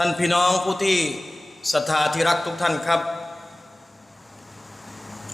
ท่านพี่น้องผู้ที่ศรัทธาที่รักทุกท่านครับ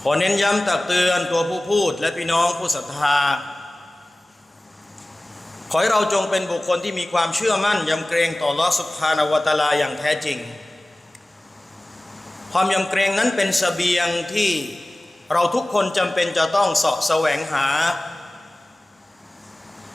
ขอเน้นย้ำตักเตือนตัวผู้พูดและพี่น้องผู้ศรัทธา ขอให้เราจงเป็นบุคคลที่มีความเชื่อมั่นยำเกรงต่อลอสุภานวตาลาอย่างแท้จริง ความยำเกรงนั้นเป็นเสบียงที่เราทุกคนจำเป็นจะต้องเสาะแสวงหา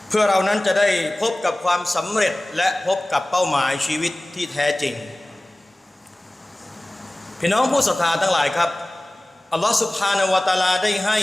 เพื่อเรานั้นจะได้พบกับความสำเร็จและพบกับเป้าหมายชีวิตที่แท้จริง พี่น้องผู้ศรัทธาทั้งหลายครับอัลลอฮฺสุบฮานวตาลาได้ให้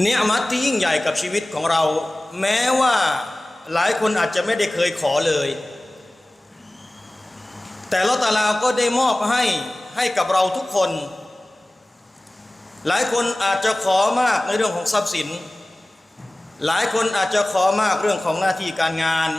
เนื้อมัดที่ยิ่งใหญ่กับชีวิตของเรา แม้ว่าหลายคนอาจจะไม่ได้เคยขอเลย แต่ละตาลาก็ได้มอบให้ให้กับเราทุกคน หลายคนอาจจะขอมากในเรื่องของทรัพย์สิน หลายคนอาจจะขอมากเรื่องของหน้าที่การงาน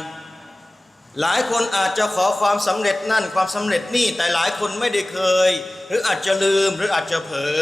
หลายคนอาจจะขอความสำเร็จนั่นความสำเร็จนี่แต่หลายคนไม่ได้เคย หรืออาจจะลืมหรืออาจจะเผลอ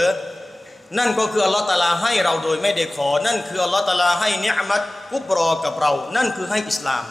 นั่นก็คืออัลลอฮฺตาลาให้เราโดยไม่ได้ขอ นั่นคืออัลลอฮฺตาลาให้เนื้อมัดกุบรอกับเรา นั่นคือให้อิสลาม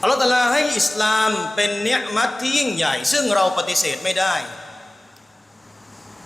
อัลลอฮฺตาลาให้อิสลามเป็นเนื้อมัดที่ยิ่งใหญ่ ซึ่งเราปฏิเสธไม่ได้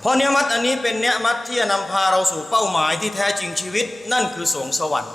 ราะเนื้อมัดอันนี้เป็นเนื้อมัดที่จะนำพาเราสู่เป้าหมายที่แท้จริงชีวิต นั่นคือสวงสวรรค์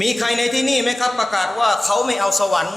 มีใครในที่นี่ไหมครับประกาศว่าเขาไม่เอาสวรรค์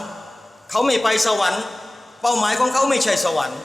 เขาไม่ไปสวรรค์ เป้าหมายของเขาไม่ใช่สวรรค์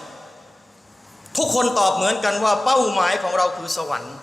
ทุกคนตอบเหมือนกันว่าเป้าหมายของเราคือสวรรค์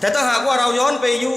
แต่ถ้าหากว่าเราย้อนไปยุ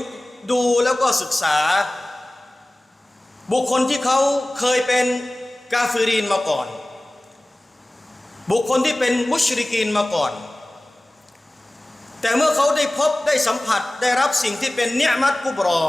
ดูแล้วก็ศึกษา บุคคลที่เขาเคยเป็น กาฟิรีนมาก่อน บุคคลที่เป็นมุชริกีนมาก่อน แต่เมื่อเขาได้พบได้สัมผัสได้รับสิ่งที่เป็นเนียมัตกุบรอ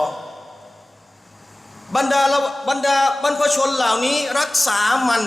บรรดาบรรดาบรรพชนเหล่านี้รักษามัน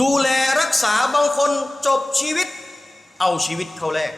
ดูแลรักษาบางคนจบชีวิต เอาชีวิตเขาแลก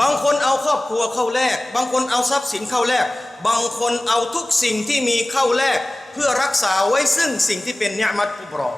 บางคนเอาครอบครัวเข้าแลกบางคนเอาทรัพย์สินเข้าแลกบางคนเอาทุกสิ่งที่มีเข้าแลก เพื่อรักษาไว้ซึ่งสิ่งที่เป็นเนียมัตกุบรอ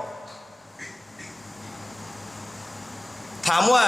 ถามว่า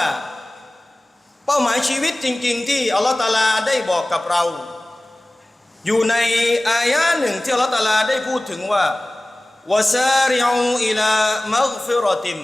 เป้าหมายชีวิตจริง ๆ ที่อัลลอฮฺตาลาได้บอกกับเรา อยู่ในอายะหนึ่งที่อัลลอฮฺตาลาได้พูดถึงว่าวะซาริอูอิลามัฆฟิรติม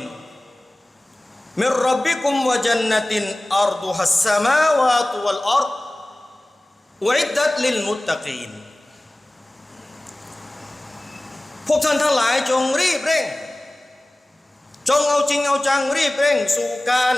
มิรรับบิคุมวะจันนตินอัรดุฮัสสมาวาตุวัลอัรอุอิดดัตลิลมุตตะกีน พวกท่านทั้งหลายจงรีบเร่ง จงเอาจริงเอาจังรีบเร่งสู่การ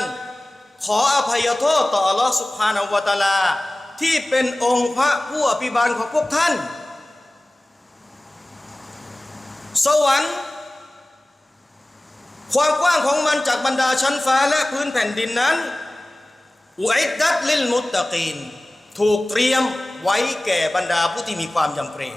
ขออภัยโทษต่ออัลลอฮฺสุบฮานาวตะลา ที่เป็นองค์พระผู้อภิบาลของพวกท่าน สวรรค์ ความกว้างของมันจากบรรดาชั้นฟ้าและพื้นแผ่นดินนั้นอุอดัตลิลมุตตะกีน ถูกเตรียมไว้แก่บรรดาผู้ที่มีความยำเกรง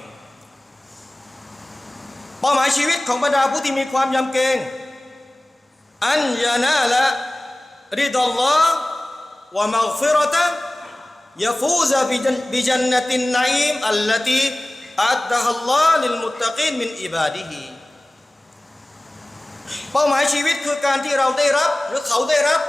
เป้าหมายชีวิตของบรรดาผู้ที่มีความยำเกรงอันยานาละริดัลลอฮ์วะมัฆฟิรตะยฟูซบิจันนตินนัยมอัลลตีอัดดะฮัลลอฮ์ลิลมุตตะกีนมินอิบาดิฮิเป้าหมายชีวิตคือการที่เราได้รับหรือเขาได้รับ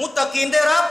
มุตตะกีนได้รับ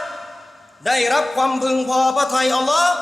ได้รับความพึงพอพระทัยอัลลอฮ์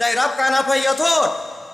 ได้รับการอภัยโทษ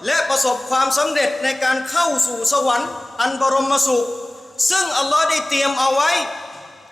และประสบความสำเร็จในการเข้าสู่สวรรค์ อันบรมสุข ซึ่งอัลลอฮ์ได้เตรียมเอาไว้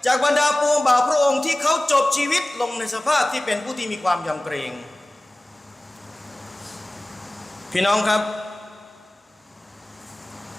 จากบรรดาปวงบ่าวพระองค์ที่เขาจบชีวิตลงในสภาพที่เป็นผู้ที่มีความยำเกรง พี่น้องครับ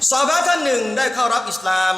ซาบะท่านหนึ่งได้เข้ารับอิสลาม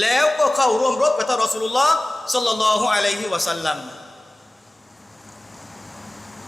แล้วก็เข้าร่วมรบกับท่านรอสุลลอฮ์สัลลัลลอฮุอะลัยฮิวะสัลลัม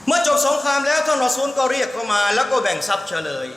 เมื่อจบสงครามแล้วท่านรอซูลก็เรียกเข้ามา แล้วก็แบ่งทรัพย์เฉลย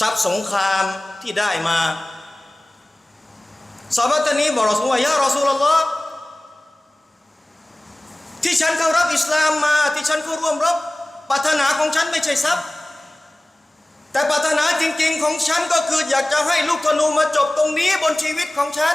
ทรัพย์สงครามที่ได้มาสาบะท่านนี้บอกรอซูลว่ายารอซูลลอฮ์ที่ฉันเข้ารับอิสลามมา ที่ฉันเข้าร่วมรบปรารถนาของฉันไม่ใช่ทรัพย์ แต่ปรารถนาจริง ๆ ของฉันก็คืออยากจะให้ลูกธนูมาจบตรงนี้บนชีวิตของฉัน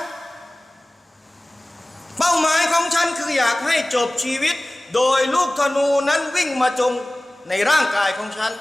เป้าหมายของฉันคืออยากให้จบชีวิต โดยลูกธนูนั้นวิ่งมาจงในร่างกายของฉัน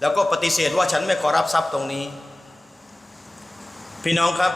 แล้วก็ปฏิเสธว่าฉันไม่ขอรับทรัพย์ตรงนี้ พี่น้องครับ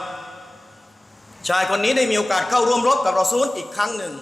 ชายคนนี้ได้มีโอกาสเข้าร่วมรบกับรอซูลอีกครั้งหนึ่ง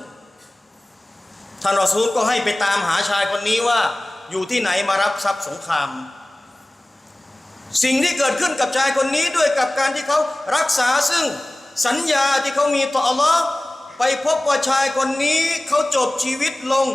ท่านรอซูลก็ให้ไปตามหาชายคนนี้ว่าอยู่ที่ไหนมารับทรัพย์สงคราม สิ่งที่เกิดขึ้นกับชายคนนี้ด้วยกับการที่เขารักษาซึ่งสัญญาที่เขามีต่ออัลลอฮ์ ไปพบว่าชายคนนี้เขาจบชีวิตลง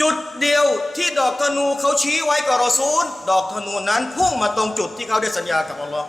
จุดเดียวที่ดอกธนูเขาชี้ไว้กับรอซูล ดอกธนูนั้นพุ่งมาตรงจุดที่เขาได้สัญญากับอัลลอฮ์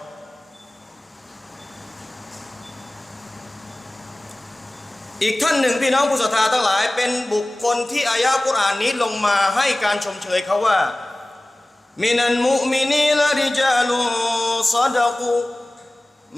อีกท่านหนึ่งพี่น้องผู้ศรัทธาทั้งหลาย เป็นบุคคลที่อายะกุรอานนี้ลงมาให้การชมเชยเขาว่ามินันมุมินีละริจาลุซดกุ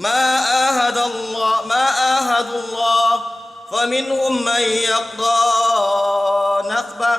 มาอาฮัดอัลลอฮ์มาอาฮัดอัลลอฮ์ فمنهم من يقضى نخبه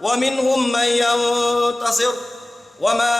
ومنهم من ينتصر وما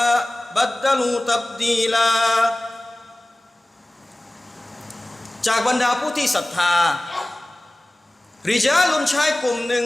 بدلوا تبديلا จากบรรดาผู้ที่ศรัทธา ริจาลุนชายกลุ่มหนึ่ง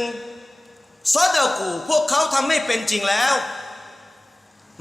ซอดากูพวกเขาทำให้เป็นจริงแล้ว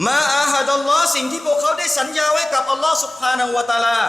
มาอาฮัดอัลลอฮ์สิ่งที่พวกเขาได้สัญญาไว้กับอัลลอฮ์สุบฮานาหูวะตะอาลา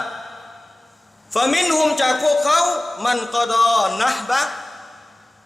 ฟามินฮุมจากพวกเขามันกอดอนะห์บะ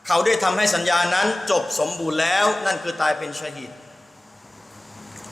เขาได้ทำให้สัญญานั้นจบสมบูรณ์แล้ว นั่นคือตายเป็นชะฮีด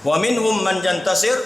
วามินฮุมมันยันตะซิร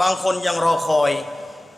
บางคนยังรอคอย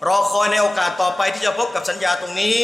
รอคอยในโอกาสต่อไปที่จะพบกับสัญญาตรงนี้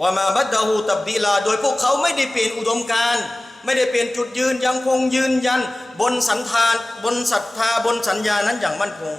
ว่ามาบัดดาหูตับดีลา โดยพวกเขาไม่ได้เปลี่ยนอุดมการณ์ไม่ได้เปลี่ยนจุดยืนยังคงยืนยัน บนสันทานบนศรัทธาบนสัญญานั้นอย่างมั่นคง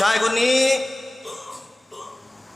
ชายคนนี้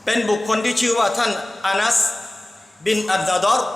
เป็นบุคคลที่ชื่อว่าท่านอานัสบินอับดาดอร์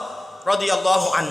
รดิยัลลอฮุอัน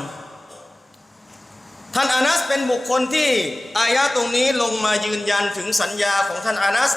ท่านอานัสเป็นบุคคลที่อายะตรงนี้ลงมายืนยันถึงสัญญาของท่านอานัส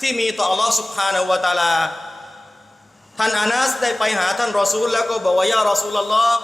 ที่มีต่ออัลลอฮ์สุบฮานาวะตาลา ท่านอานัสได้ไปหาท่านรอซูลแล้วก็บอกว่ายารอซูลลลอฮ์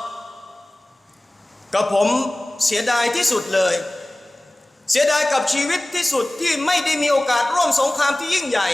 กับผมเสียดายที่สุดเลย เสียดายกับชีวิตที่สุดที่ไม่ได้มีโอกาสร่วมสงครามที่ยิ่งใหญ่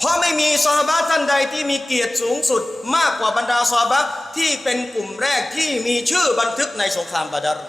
เพราะไม่มีซอฮาบะท่านใดที่มีเกียรติสูงสุดมากกว่าบรรดาซอฮาบะที่เป็นกลุ่มแรกที่มีชื่อบันทึกในสงครามบาดาร์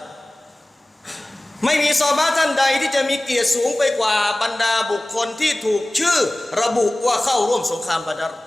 ไม่มีซอฮาบะท่านใดที่จะมีเกียรติสูงไปกว่าบรรดาบุคคลที่ถูกชื่อระบุว่าเข้าร่วมสงครามบาดาร์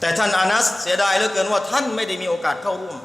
แต่ท่านอานัสเสียดายเหลือเกินว่าท่านไม่ได้มีโอกาสเข้าร่วม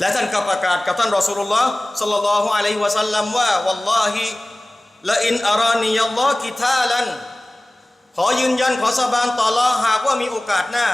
และท่านก็ประกาศกับท่านรอสุลลอฮ์สัลลัลลอฮุอะลัยฮิวะสัลลัมว่าวัลลอฮิ ละอินอารานียัลลอฮ์กิทาลัน ขอยืนยันขอสาบานต่อลอหากว่ามีโอกาสหน้า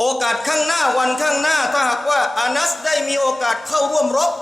โอกาสข้างหน้าวันข้างหน้า ถ้าหากว่าอานัสได้มีโอกาสเข้าร่วมรบ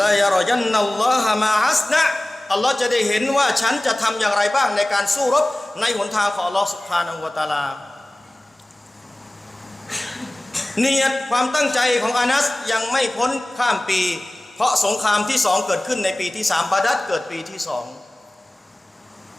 ลายรอยันนัลลอฮะมาอัสนะอัลลอฮ์จะได้เห็นว่าฉันจะทำอย่างไรบ้างในการสู้รบในหนทางของอัลลอฮ์สุบฮานะฮูวตาลาเนียดความตั้งใจของอานัสยังไม่พ้นข้ามปี เพราะสงครามที่สองเกิดขึ้นในปีที่สามบาดัดเกิดปีที่สอง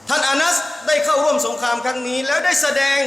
ท่านอานัสได้เข้าร่วมสงครามครั้งนี้ แล้วได้แสดง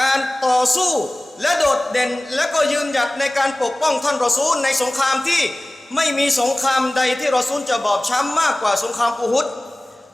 การต่อสู้และโดดเด่นและก็ยืนหยัดในการปกป้องท่านรอซูลในสงครามที่ไม่มีสงครามใดที่รอซูลจะบอบช้ำมากกว่าสงครามอูฮุด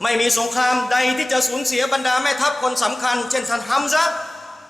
ไม่มีสงครามใดที่จะสูญเสียบรรดาแม่ทัพคนสำคัญ เช่นท่านฮัมซะ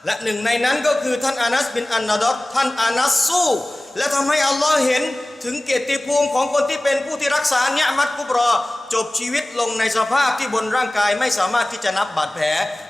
และหนึ่งในนั้นก็คือท่านอานัสบินอันนาดอตท่านอานัสสู้ และทำให้อัลลอฮ์เห็น ถึงเกียรติภูมิของคนที่เป็นผู้ที่รักษาเนี่ยมัดกุบรอ จบชีวิตลงในสภาพที่บนร่างกายไม่สามารถที่จะนับบาดแผล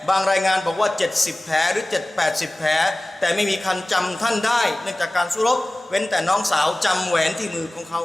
บางรายงานบอกว่า 70 แผลหรือ 7 80 แผล แต่ไม่มีคันจำท่านได้ เนื่องจากการสู้รบเว้นแต่น้องสาวจำแหวนที่มือของเขา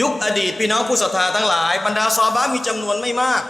ยุคอดีตพี่น้องผู้ศรัทธาทั้งหลาย บรรดาซอบะห์มีจำนวนไม่มาก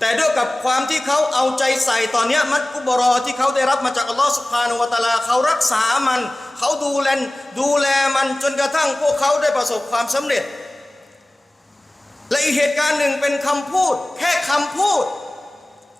แต่ด้วยกับความที่เขาเอาใจใส่ตอนนี้มัดกุบรอที่เขาได้รับมาจากอัลลอฮฺสุบฮานุวะตาลาเขารักษามันเขาดูแลดูแลมันจนกระทั่งพวกเขาได้ประสบความสำเร็จ และอีกเหตุการณ์หนึ่งเป็นคำพูด แค่คำพูด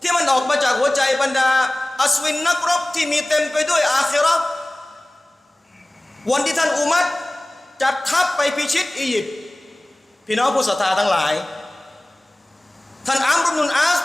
ที่มันออกมาจากหัวใจบรรดา อัศวินนักรบที่มีเต็มไปด้วยอาคิราะห์วันที่ท่านอุมัดจัดทัพไปพิชิตอียิปต์พี่น้องผู้ศรัทธาทั้งหลาย ท่านอัมรุนุนอาส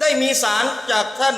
ได้มีสารจากท่าน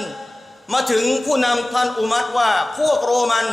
มาถึงผู้นำท่านอุมัดว่าพวกโรมัน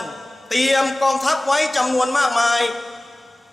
เตรียมกองทัพไว้จำนวนมากมาย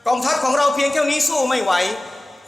กองทัพของเราเพียงแค่นี้สู้ไม่ไหว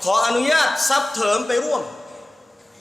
ขออนุญาตซับเถิมไปร่วม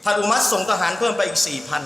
ท่านอุมัดส่งทหารเพิ่มไปอีกสี่พัน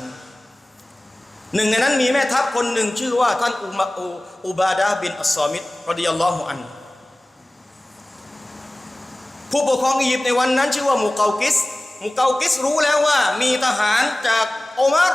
หนึ่งในนั้นมีแม่ทัพคนหนึ่งชื่อว่าท่านอุมาอูอุบาดาบินอัสซอมิดรดิยัลลอฮุอันผู้ปกครองอียิปต์ในวันนั้นชื่อว่ามุเกากิส มุเกากิสรู้แล้วว่ามีทหารจากโอมัร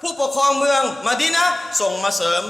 ผู้ปกครองเมืองมาดินะส่งมาเสริม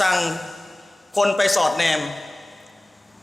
สั่งคนไปสอดแนม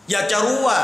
อยากจะรู้ว่า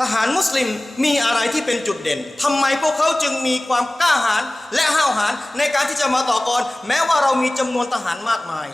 ทหารมุสลิมมีอะไรที่เป็นจุดเด่นทำไมพวกเขาจึงมีความกล้าหาญและห้าวหาญในการที่จะมาต่อกร แม้ว่าเรามีจำนวนทหารมากมาย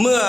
เมื่อ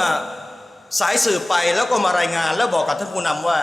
สายสืบไปแล้วก็มารายงานแล้วบอกกับท่านผู้นำว่า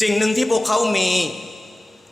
สิ่งหนึ่งที่พวกเขามี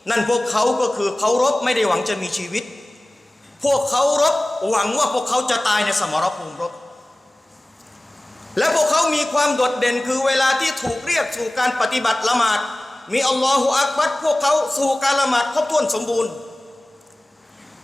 นั่นพวกเขาก็คือเขารบไม่ได้หวังจะมีชีวิต พวกเขารบหวังว่าพวกเขาจะตายในสมรภูมิรบ และพวกเขามีความโดดเด่นคือเวลาที่ถูกเรียกสู่การปฏิบัติละหมาด มีอัลลอฮฺอักบัดพวกเขาสู่การละหมาดครบถ้วนสมบูรณ์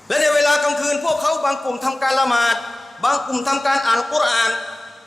และในเวลากลางคืน พวกเขาบางกลุ่มทำการละหมาด บางกลุ่มทำการอ่านกุรอาน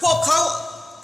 พวกเขา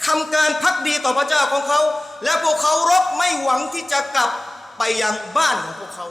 ทำการพักดีต่อพระเจ้าของเขา และพวกเขารบไม่หวังที่จะกลับไปยังบ้านของพวกเขา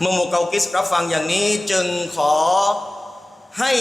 เมื่อโมเกากิสรับฟังอย่างนี้จึงขอให้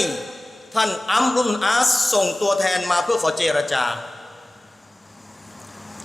ท่านอัมรุนอาสส่งตัวแทนมาเพื่อขอเจรจา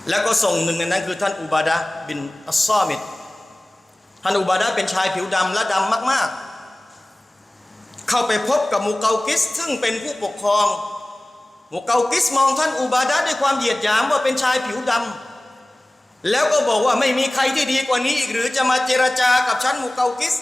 แล้วก็ส่งหนึ่งในนั้นคือท่านอุบาดะบินอัสซอมิดท่านอุบาดะเป็นชายผิวดำและดำมาก ๆ เข้าไปพบกับมูเกากิสซึ่งเป็นผู้ปกครอง มูเกากิสมองท่านอุบาดะด้วยความเหยียดหยามว่าเป็นชายผิวดำแล้วก็บอกว่าไม่มีใครที่ดีกว่านี้อีกหรือจะมาเจรจากับฉันมูเกากิส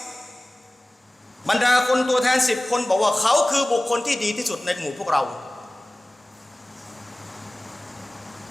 บรรดาคนตัวแทนสิบคนบอกว่าเขาคือบุคคลที่ดีที่สุดในหมู่พวกเรา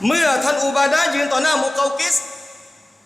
เมื่อท่านอุบาดะยืนต่อหน้ามูเกากิส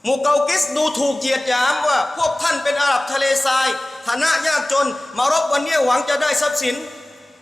มูเกากิสดูถูกเหยียดหยามว่าพวกท่านเป็นอาหรับทะเลทรายฐานะยากจน มารบวันนี้หวังจะได้ทรัพย์สิน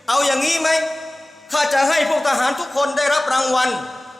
เอาอย่างนี้ไหม ข้าจะให้พวกทหารทุกคนได้รับรางวัล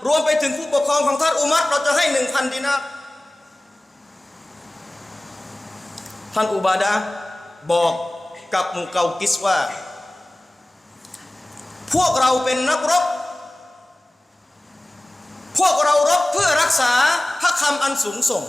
รวมไปถึงผู้ปกครองของท่านอุมัรเราจะให้หนึ่งพันดินาท่านอุบาดะบอกกับมูเกากิสว่า พวกเราเป็นนักรบ พวกเรารบเพื่อรักษาพระคำอันสูงส่ง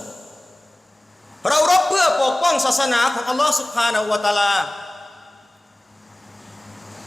เรารบเพื่อปกป้องศาสนาของอัลลอฮฺสุบฮานาวะตาลา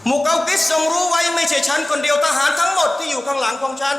มุกเกากิสจงรู้ไว้ไม่ใช่ฉันคนเดียวทหารทั้งหมดที่อยู่ข้างหลังของฉัน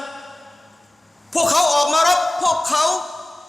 พวกเขาออกมารบพวกเขา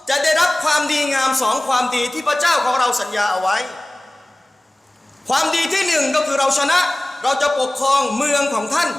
จะได้รับความดีงามสองความดีที่พระเจ้าของเราสัญญาเอาไว้ ความดีที่หนึ่งก็คือเราชนะเราจะปกครองเมืองของท่าน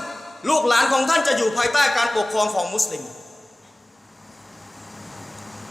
ลูกหลานของท่านจะอยู่ภายใต้การปกครองของมุสลิม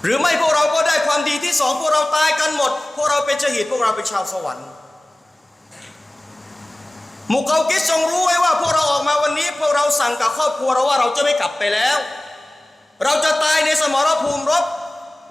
หรือไม่พวกเราก็ได้ความดีที่สองพวกเราตายกันหมด พวกเราเป็นชหิดพวกเราเป็นชาวสวรรค์ มุกเกากิสจงรู้ไว้ว่าพวกเราออกมาวันนี้ พวกเราสั่งกับครอบครัวเราว่าเราจะไม่กลับไปแล้ว เราจะตายในสมรภูมิรบ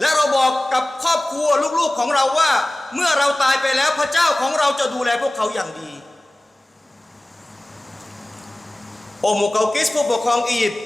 และเราบอกกับครอบครัวลูกๆของเราว่า เมื่อเราตายไปแล้วพระเจ้าของเราจะดูแลพวกเขาอย่างดี โอมุกเกากิสผู้ปกครองอียิปต์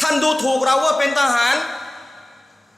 ท่านดูถูกเราว่าเป็นทหาร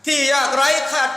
ที่ยากไร้ขัด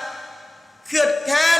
เขือดแค้น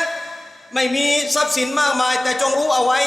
ไม่มีทรัพย์สินมากมาย แต่จงรู้เอาไว้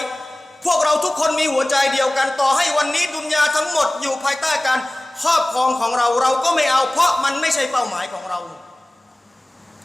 พวกเราทุกคนมีหัวใจเดียวกัน ต่อให้วันนี้ดุนยาทั้งหมดอยู่ภายใต้การครอบครองของเราเราก็ไม่เอา เพราะมันไม่ใช่เป้าหมายของเรา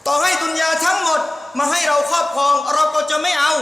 ต่อให้ดุนยาทั้งหมดมาให้เราครอบครองเราก็จะไม่เอา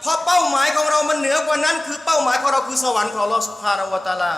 เพราะเป้าหมายของเรามันเหนือกว่านั้น คือเป้าหมายของเราคือสวรรค์ของลอสุภานวตาลา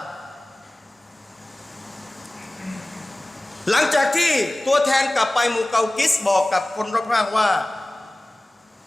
หลังจากที่ตัวแทนกลับไปมูเกากิสบอกกับคนรอบข้างว่า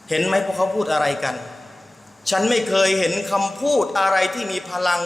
เห็นไหมพวกเขาพูดอะไรกัน ฉันไม่เคยเห็นคำพูดอะไรที่มีพลัง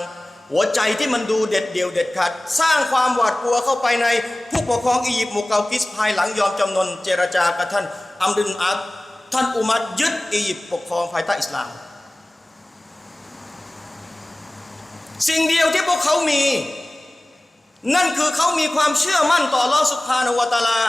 หัวใจที่มันดูเด็ดเดี่ยวเด็ดขาดสร้างความหวาดกลัวเข้าไปในผู้ปกครองอียิปต์มูเกากิสภายหลังยอมจำนนเจรจากับท่านอัมดุนอับท่านอุมัดยึดอียิปต์ปกครองภายใต้อิสลาม สิ่งเดียวที่พวกเขามี นั่นคือเขามีความเชื่อมั่นต่อลอสุภานวตาลา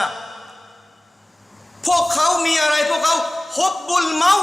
พวกเขามีอะไรพวกเขาฮบบุลเมา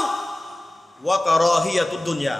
วกรอฮิยะตุดดุนยา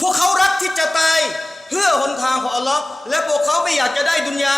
พวกเขารักที่จะตายเพื่อหนทางของอัลลอฮ์และพวกเขาไม่อยากจะได้ดุนยา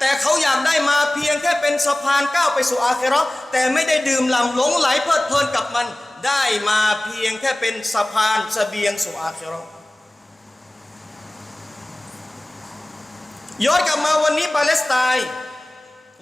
แต่เขาอยากได้มาเพียงแค่เป็นสะพานก้าวไปสู่อาคราะแต่ไม่ได้ดื่มลำหลงไหลเพลิดเพลินกับมัน ได้มาเพียงแค่เป็นสะพานเสบียงสู่อาคราะย้อนกลับมาวันนี้ปาเลสไตน์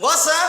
วอซะ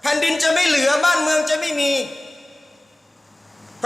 แผ่นดินจะไม่เหลือบ้านเมืองจะไม่มี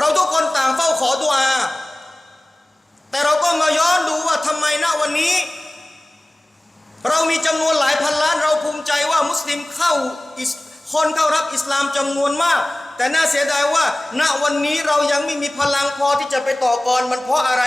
เราทุกคนต่างเฝ้าขอดุอา แต่เราก็มาย้อนดูว่าทำไมณวันนี้ เรามีจำนวนหลายพันล้าน เราภูมิใจว่ามุสลิมเข้าคนเข้ารับอิสลามจำนวนมาก แต่น่าเสียดายว่า ณวันนี้เรายังไม่มีพลังพอที่จะไปต่อกรมันเพราะอะไร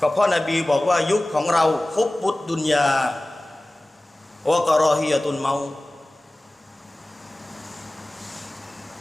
ก็เพราะนบีบอกว่ายุคของเราฮุบบุตดุนยาวกะรอฮิยตุนเมา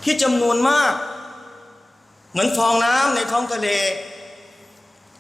ที่จำนวนมาก เหมือนฟองน้ำในท้องทะเล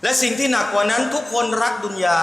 และสิ่งที่หนักกว่านั้นทุกคนรักดุนยา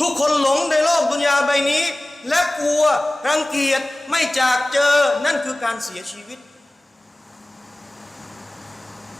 ทุกคนหลงในโลกดุนยาใบนี้ และกลัวรังเกียจไม่จากเจอนั่นคือการเสียชีวิต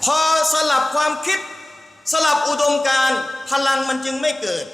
พอสลับความคิดสลับอุดมการพลังมันจึงไม่เกิด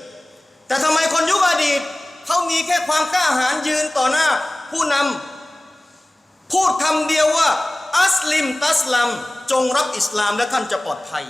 แต่ทำไมคนยุคอดีตเขามีแค่ความกล้าหาญยืนต่อหน้าผู้นำ คำเดียวว่า อัสลิมตัสลัมจงรับอิสลามและท่านจะปลอดภัย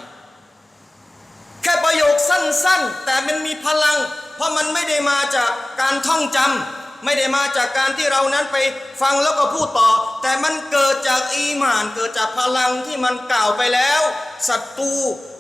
แค่ประโยคสั้นๆ แต่มันมีพลัง เพราะมันไม่ได้มาจากการท่องจำไม่ได้มาจากการที่เรานั้นไปฟังแล้วก็พูดต่อ แต่มันเกิดจากอีหมาน เกิดจากพลังที่มันกล่าวไปแล้วศัตรู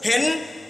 เห็น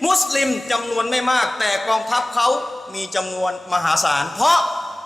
มุสลิมจำนวนไม่มาก แต่กองทัพเขามีจำนวนมหาศาล เพราะ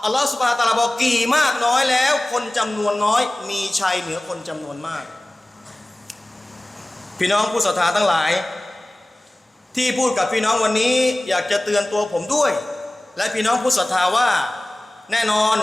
อัลลอฮฺสุบฮานะตะอาลาบอกกี่มากน้อยแล้ว คนจำนวนน้อย มีชัยเหนือคนจำนวนมาก พี่น้องผู้ศรัทธาทั้งหลาย ที่พูดกับพี่น้องวันนี้อยากจะเตือนตัวผมด้วย และพี่น้องผู้ศรัทธาว่าแน่นอน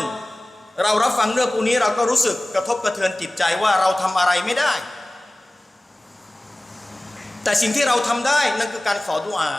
เรารับฟังเรื่องพวกนี้เราก็รู้สึกกระทบกระเทือนจิตใจว่าเราทำอะไรไม่ได้ แต่สิ่งที่เราทำได้นั่นคือการขอดุอา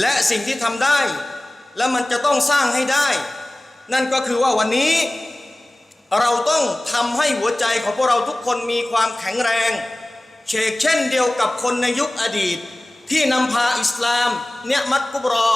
และสิ่งที่ทำได้ และมันจะต้องสร้างให้ได้ นั่นก็คือว่าวันนี้ เราต้องทำให้หัวใจของพวกเราทุกคนมีความแข็งแรงเชกเช่นเดียวกับคนในยุคอดีต ที่นำพาอิสลามเนี่ยมัดกุบรอ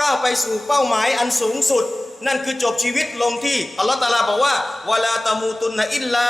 ก้าวไปสู่เป้าหมายอันสูงสุด นั่นคือจบชีวิตลงที่อัลลอฮฺตาลาบอกว่าวลาตะมูตุนนะอิลลา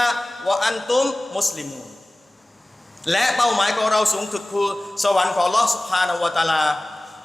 วะอันตุมมุสลิมูนและเป้าหมายของเราสูงสุดคือสวรรค์ของลอสุบฮานวตาลา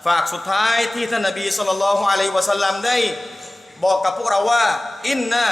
ฝากสุดท้ายที่ท่านนบีสุลต่านละฮ์อะลัยฮิวะสัลลัมได้บอกกับพวกเราว่า อินนะ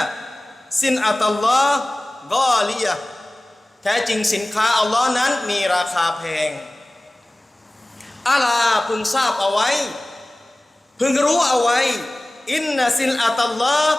สินอัตลลอฮ์กอลียะแท้จริงสินค้าอัลลอฮ์นั้นมีราคาแพงอาลาพึงทราบเอาไว้ พึงรู้เอาไว้ อินนสินอัตลลอฮ์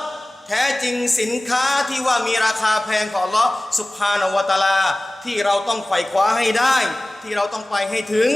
แท้จริงสินค้าที่ว่ามีราคาแพงของอัลลอฮ์สุบฮานวตาลาที่เราต้องไขว่คว้าให้ได้ ที่เราต้องไปให้ถึง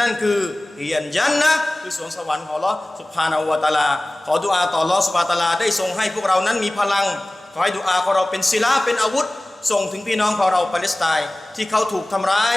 นั่นคือ เฮียนยันนะคือสวนสวรรค์ของลอสุบฮานาวตาลา ขอดุอาต่อลอสุบาตาลาได้ทรงให้พวกเรานั้นมีพลัง ขอให้ดุอาของเราเป็นศิลาเป็นอาวุธ ส่งถึงพี่น้องของเราปาเลสไตน์ที่เขาถูกทำร้าย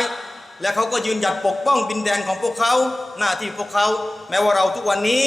และเขาก็ยืนหยัดปกป้องดินแดนของพวกเขาหน้าที่พวกเขา แม้ว่าเราทุกวันนี้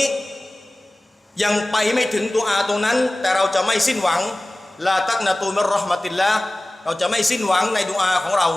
ยังไปไม่ถึงตัวอาตรงนั้น แต่เราจะไม่สิ้นหวังลาตักนาตูมิรรอห์มะติลละเราจะไม่สิ้นหวังในดุอาของเรา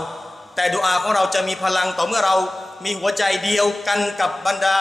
แต่ดุอาของเราจะมีพลังต่อเมื่อเรา มีหัวใจเดียวกันกับบรรดา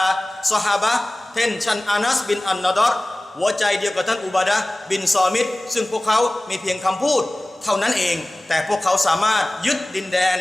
สหาบะเช่นชันอานัสบินอันนดอรหัวใจเดียวกับท่านอุบาดะบินซอมิดซึ่งพวกเขามีเพียงคำพูด เท่านั้นเอง แต่พวกเขาสามารถยึดดินแดน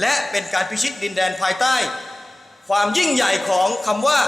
และเป็นการพิชิตดินแดนภายใต้ ความยิ่งใหญ่ของคำว่า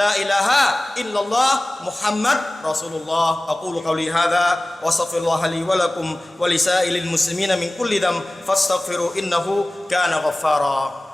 ลาอิลาฮะอิลลัลลอฮ์มุฮัมมัดรอสูลุลลอฮ์อะกูลุกอลีฮาดาวะสัฟิรุลลอฮะลีวะละกุมวะลิซาอิลิลมุสลิมีนมินกุลลิดัมฟัสตัฟิรุอินนะฮูกานะกัฟฟารา